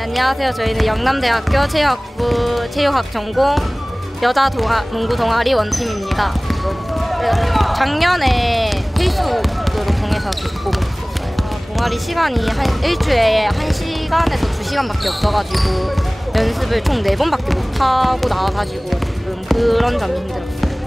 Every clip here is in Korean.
네, 안녕하세요. 저희는 영남대학교 체육학부 체육학 전공 여자 동아, 농구 동아리 원팀입니다. 네, 작년에 페이스북으로 통해서 보고 있었어요. 아, 동아리 시간이 한 일주일에 한 시간에서 두 시간밖에 없어가지고 연습을 총 네 번밖에 못 하고 나와가지고 지금 그런 점이 힘들었어요.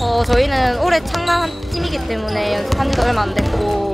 어, 저희는 올해 창단한 팀이기 때문에 연습한 지도 얼마 안 됐고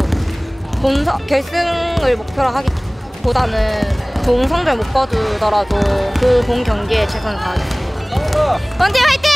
본선 결승을 목표로 하기보다는 좋은 성적 못 거두더라도 그 본 경기에 최선을 다하겠습니다. 원팀 화이팅!